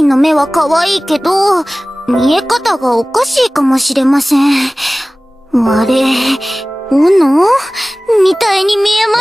んの目は可愛いけど、見え方がおかしいかもしれません。あれ、斧？みたいに見えま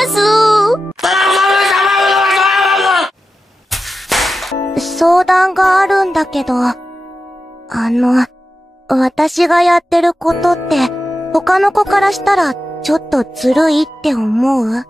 す。相談があるんだけど、あの、私がやってることって、他の子からしたら、ちょっとずるいって思う？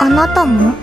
あなたも？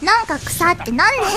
なんか草ってなんで、なん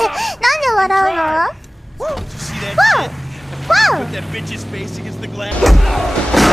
で笑うの？that bitch's face against the glass?